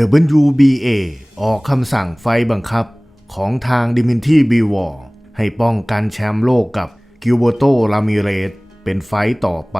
WBA ออกคำสั่งไฟบังคับของทางดิมินทีบีวอร์ให้ป้องกันแชมป์โลกกับกิวโบโตลามิเรสเป็นไฟต่อไป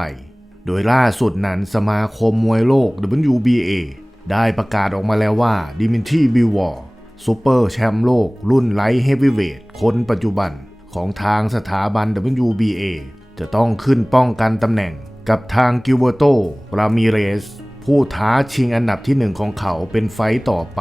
โดยล่าสุดนั้นสมาคมมวยโลก WBA ได้ประกาศออกมาแล้วว่าดิมินทีบิวอร์ซูเปอร์แชมป์โลก รุ่นไลท์เฮฟวีเวทคนปัจจุบันของทางสถาบัน WBA จะต้องขึ้นป้องกันตำแหน่งกับทางกิวโบโตรามิเรส ผู้ท้าชิงอันดับที่หนึ่งของเขาเป็นไฟต่อไป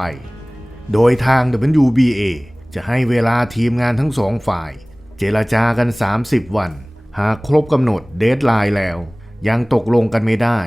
โดยทาง WBA จะให้เวลาทีมงานทั้งสองฝ่าย เจรจากัน 30 วัน หากครบกำหนดเดทไลน์แล้ว ยังตกลงกันไม่ได้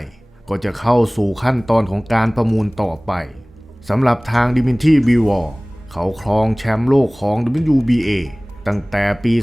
ก็จะเข้าสู่ขั้นตอนของการประมูลต่อไปสำหรับทางดิมินทีบิวอร์เขาครองแชมป์โลกของ WBA ตั้งแต่ปี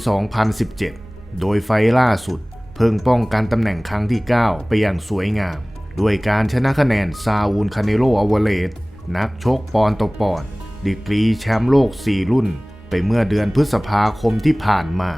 2017 โดยไฟล์ล่าสุด เพิ่งป้องกันตำแหน่งครั้งที่ 9 ไปอย่างสวยงาม ด้วยการชนะคะแนนซาอูลคาเนโลอเวเลสนักชกปอนต่อปอนด์ดีกรีแชมป์โลก 4 รุ่น ไปเมื่อเดือนพฤษภาคมที่ผ่านมา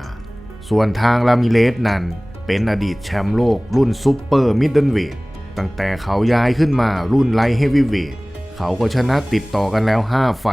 ส่วนทางลามิเลสนั้นเป็นอดีตแชมป์โลกรุ่นซุปเปอร์มิดเดิลเวทตั้งแต่เขาย้ายขึ้นมารุ่นไลท์เฮฟวีเวทเขาก็ชนะติดต่อกันแล้ว 5 ไฟ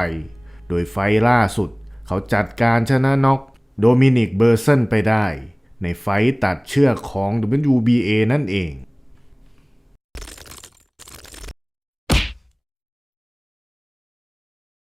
โดยไฟล่าสุด เขาจัดการชนะน็อกโดมินิกเบอร์เซนไปได้ ในไฟต์ตัดเชือกของ WBA นั่นเอง